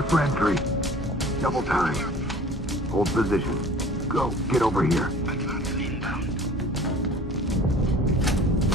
Prepare for entry. Double time. Hold position. Go. Get over here.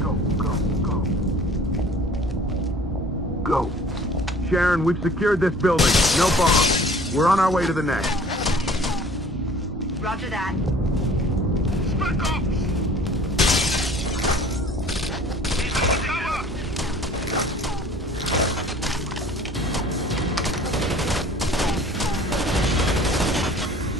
Go, go, go. Go. Sharon, we've secured this building. No bombs. We're on our way to the next. Roger that. Spec ops!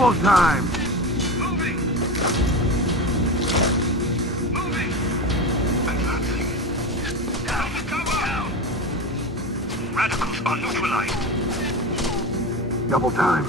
Double time. Moving! Moving! Cover! Down. Radicals neutralized. Double time.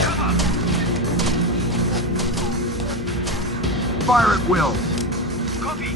Cover! Fire at will. Copy!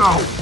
Go.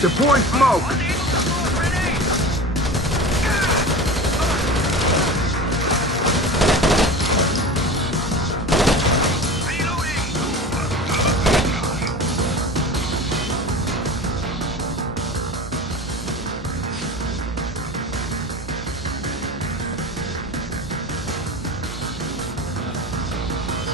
Deploy smoke.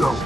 Go.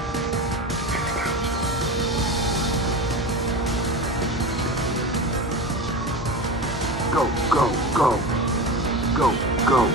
Go, go, go. Go, go.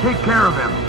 Take care of him.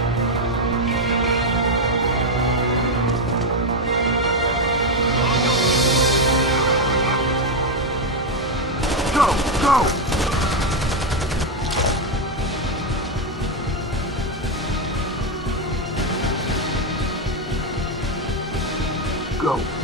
Go.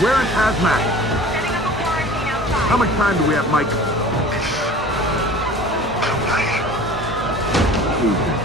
Where is Hazmat? Setting up a quarantine outside. How much time do we have, Mike? Jesus.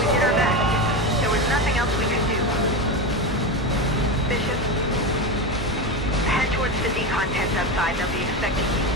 We did our best. There was nothing else we could do. Bishop, head towards the decon outside. They'll be expecting you.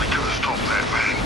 We could have stopped that man.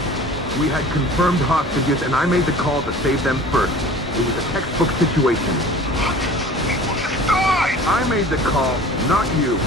We had confirmed hostages, and I made the call to save them first. It was a textbook situation. People just died. I made the call, not you.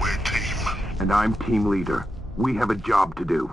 We're team. And I'm team leader. We have a job to do.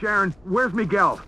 Sharon, where's Miguel?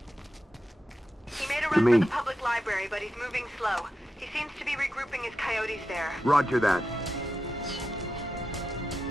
He made a To run me. for the public library, but he's moving slow. He seems to be regrouping his coyotes there. Roger that.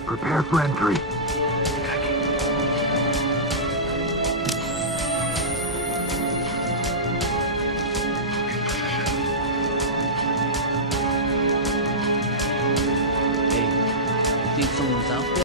Prepare for entry.